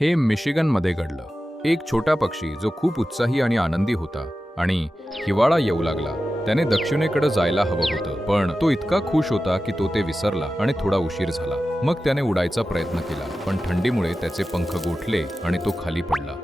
हे मिशिगनमध्ये घडलं. एक छोटा पक्षी जो खूप उत्साही आणि आनंदी होता आणि हिवाळा येऊ लागला. त्याने दक्षिणेकडे जायला हवं होतं पण तो इतका खुश होता की तो ते विसरला आणि थोडा उशीर झाला. मग त्याने उडायचा प्रयत्न केला पण थंडीमुळे त्याचे पंख गोठले आणि तो खाली पडला.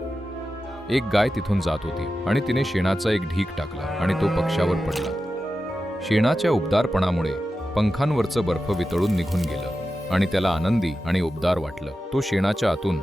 एक गाय तिथून जात होती आणि तिने शेणाचा एक ढीक टाकला आणि तो पक्षावर पडला. शेणाच्या उबदारपणामुळे पंखांवरचं बर्फ वितळून निघून गेलं आणि त्याला आनंदी आणि उबदार वाटलं. तो शेणाच्या आतून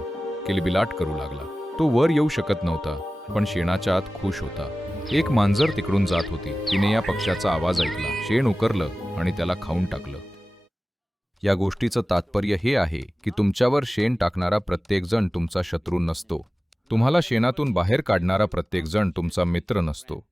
किलबिलाट करू लागला. तो वर येऊ शकत नव्हता पण शेणाच्या आत खुश होता. एक मांजर तिकडून जात होती. तिने या पक्षाचा आवाज ऐकला. शेण उकरलं आणि त्याला खाऊन टाकलं. या गोष्टीचं तात्पर्य हे आहे की तुमच्यावर शेण टाकणारा प्रत्येकजण तुमचा शत्रू नसतो. तुम्हाला शेणातून बाहेर काढणारा प्रत्येकजण तुमचा मित्र नसतो.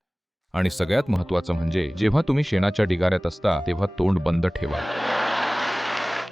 आणि सगळ्यात महत्त्वाचं म्हणजे जेव्हा तुम्ही शेणाच्या ढिगाऱ्यात असता तेव्हा तोंड बंद ठेवा.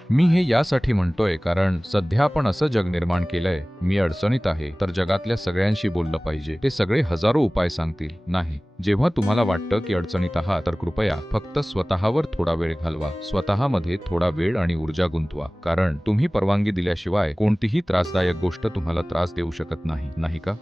मी हे यासाठी म्हणतोय कारण सध्या आपण असं जग निर्माण केलंय मी अडचणीत आहे तर जगातल्या सगळ्यांशी बोललं पाहिजे. ते सगळे हजारो उपाय सांगतील. नाही. जेव्हा तुम्हाला वाटतं की अडचणीत आहात तर कृपया फक्त स्वतःवर थोडा वेळ घालवा. स्वतःमध्ये थोडा वेळ आणि ऊर्जा गुंतवा. कारण तुम्ही परवानगी दिल्याशिवाय कोणतीही त्रासदायक गोष्ट तुम्हाला त्रास देऊ शकत नाही. नाही का?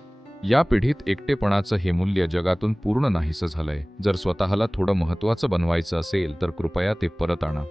या पिढीत एकटेपणाचं हे मूल्य जगातून पूर्ण नाहीसं झालंय. जर स्वतःला थोडं महत्वाचं बनवायचं असेल तर कृपया ते परत आणा.